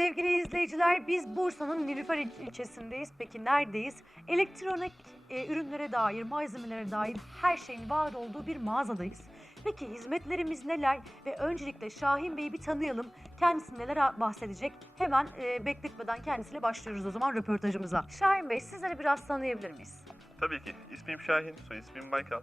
Sevgili izleyiciler biz Bursa'nın Nilüfer il- ilçesindeyiz. Peki neredeyiz? Elektronik e, ürünlere dair, malzemelere dair her şeyin var olduğu bir mağazadayız. Peki hizmetlerimiz neler? Ve öncelikle Şahin Bey'i bir tanıyalım. Kendisi neler bahsedecek? Hemen e, bekletmeden kendisiyle başlıyoruz o zaman röportajımıza. Şahin Bey sizleri biraz tanıyabilir miyiz? Tabii ki. İsmim Şahin, soy ismim Baykal.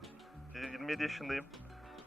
Ee, 27 yaşındayım.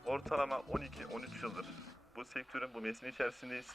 Ortalama 12-13 yıldır bu sektörün, bu mesleğin içerisindeyiz.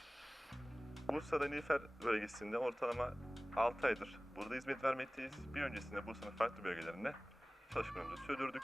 Bursa'da Nilüfer bölgesinde ortalama 6 aydır burada hizmet vermekteyiz. Bir öncesinde Bursa'nın farklı bölgelerinde çalışmalarımızı sürdürdük.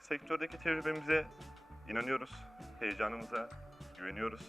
Sektördeki tecrübemize inanıyoruz, heyecanımıza güveniyoruz.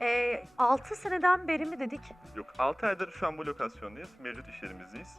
E, 6 seneden beri mi dedik? Yok 6 aydır şu an bu lokasyondayız, mevcut iş yerimizdeyiz.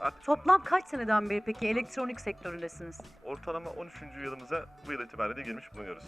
Artık Toplam kaç seneden beri peki elektronik sektöründesiniz? ortalama 13. yılımıza bu yıl itibariyle girmiş bulunuyoruz.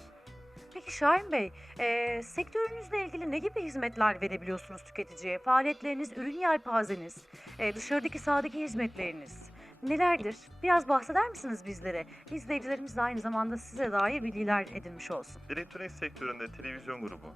Peki Şahin Bey, e, sektörünüzle ilgili ne gibi hizmetler verebiliyorsunuz tüketiciye? Faaliyetleriniz, ürün yelpazeniz, e, dışarıdaki sahadaki hizmetleriniz nelerdir? Biraz bahseder misiniz bizlere? İzleyicilerimiz de aynı zamanda size dair bilgiler edinmiş olsun. Elektronik sektöründe televizyon grubu,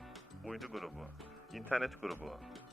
uydu grubu, internet grubu,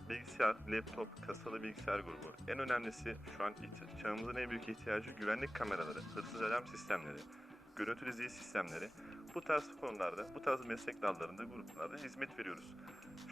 bilgisayar, laptop, kasalı bilgisayar grubu. En önemlisi şu an çağımızın en büyük ihtiyacı güvenlik kameraları, hırsız alarm sistemleri, görüntü diziyi sistemleri. Bu tarz konularda, bu tarz meslek dallarında, gruplarda hizmet veriyoruz.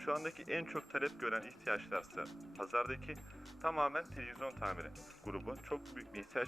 Şu andaki en çok talep gören ihtiyaçlarsa pazardaki tamamen televizyon tamiri grubu. Çok büyük bir ihtiyaç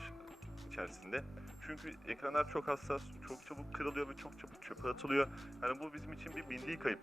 içerisinde. Çünkü ekranlar çok hassas, çok çabuk kırılıyor ve çok çabuk çöpe atılıyor. Yani bu bizim için bir milli kayıp.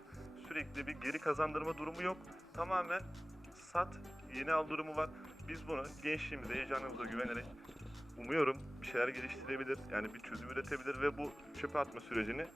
Sürekli bir geri kazandırma durumu yok. Tamamen sat, yeni al durumu var. Biz bunu gençliğimize, heyecanımıza güvenerek umuyorum bir şeyler geliştirebilir. Yani bir çözüm üretebilir ve bu çöpe atma sürecini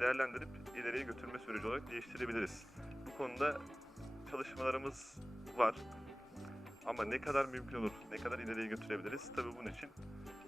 değerlendirip ileriye götürme süreci olarak değiştirebiliriz. Bu konuda çalışmalarımız var. Ama ne kadar mümkün olur, ne kadar ileriye götürebiliriz? Tabii bunun için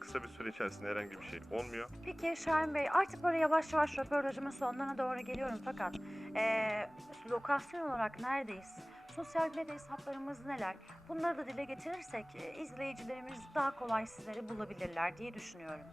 kısa bir süre içerisinde herhangi bir şey olmuyor. Peki Şahin Bey, artık böyle yavaş yavaş röportajımın sonlarına doğru geliyorum fakat e, lokasyon olarak neredeyiz? Sosyal medya hesaplarımız neler? Bunları da dile getirirsek e, izleyicilerimiz daha kolay sizleri bulabilirler diye düşünüyorum.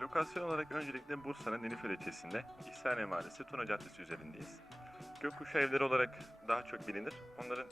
Lokasyon olarak öncelikle Bursa'nın Nilüfer ilçesinde İhsaniye Mahallesi Tuna Caddesi üzerindeyiz. Gökkuşağı evleri olarak daha çok bilinir. Onların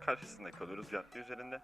karşısında kalıyoruz cadde üzerinde.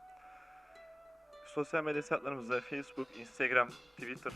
Sosyal medya hesaplarımızda Facebook, Instagram, Twitter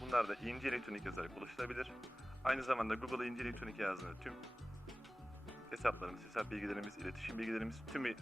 bunlar da İnci Elektronik yazarak ulaşılabilir. Aynı zamanda Google'a İnci Elektronik yazdığında tüm hesaplarımız, hesap bilgilerimiz, iletişim bilgilerimiz tümü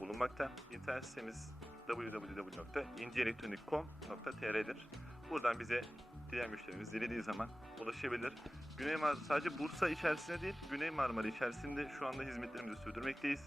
bulunmakta. İnternet sitemiz www.incielektronik.com.tr'dir. Buradan bize diğer müşterimiz dilediği zaman ulaşabilir. Güney Mar sadece Bursa içerisinde değil, Güney Marmara içerisinde şu anda hizmetlerimizi sürdürmekteyiz.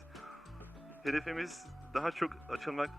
Hedefimiz daha çok açılmak,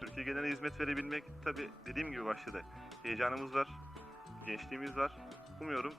Türkiye geneline hizmet verebilmek. Tabi dediğim gibi başladı. Heyecanımız var, gençliğimiz var. Umuyorum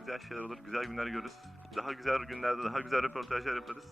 güzel şeyler olur, güzel günler görürüz. Daha güzel günlerde daha güzel röportajlar yaparız.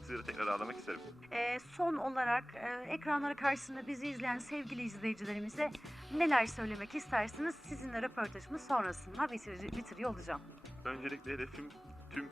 Sizleri tekrar ağırlamak isterim. E, son olarak e, ekranları karşısında bizi izleyen sevgili izleyicilerimize neler söylemek istersiniz? Sizinle röportajımız sonrasında bitir- bitiriyor olacağım. Öncelikle hedefim tüm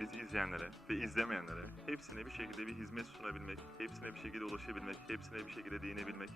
bizi izleyenlere ve izlemeyenlere hepsine bir şekilde bir hizmet sunabilmek, hepsine bir şekilde ulaşabilmek, hepsine bir şekilde değinebilmek,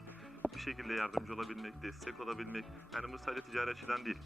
bir şekilde yardımcı olabilmek, destek olabilmek. Yani bu sadece ticari açıdan değil.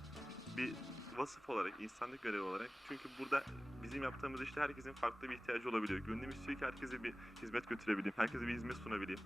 Bir vasıf olarak, insanlık görevi olarak. Çünkü burada bizim yaptığımız işte herkesin farklı bir ihtiyacı olabiliyor. Gönlüm istiyor ki herkese bir hizmet götürebileyim, herkese bir hizmet sunabileyim.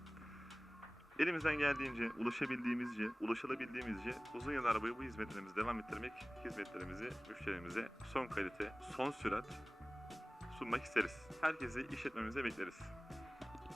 Elimizden geldiğince, ulaşabildiğimizce, ulaşılabildiğimizce uzun yıllar boyu bu hizmetlerimizi devam ettirmek, hizmetlerimizi müşterimize son kalite, son sürat sunmak isteriz. Herkesi işletmemize bekleriz.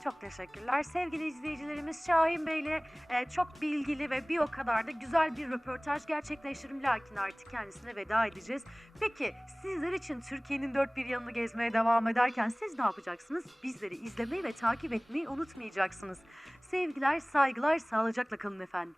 Çok teşekkürler. Sevgili izleyicilerimiz Şahin Bey'le e, çok bilgili ve bir o kadar da güzel bir röportaj gerçekleştirdim. Lakin artık kendisine veda edeceğiz. Peki sizler için Türkiye'nin dört bir yanını gezmeye devam ederken siz ne yapacaksınız? Bizleri izlemeyi ve takip etmeyi unutmayacaksınız. Sevgiler, saygılar, sağlıcakla kalın efendim.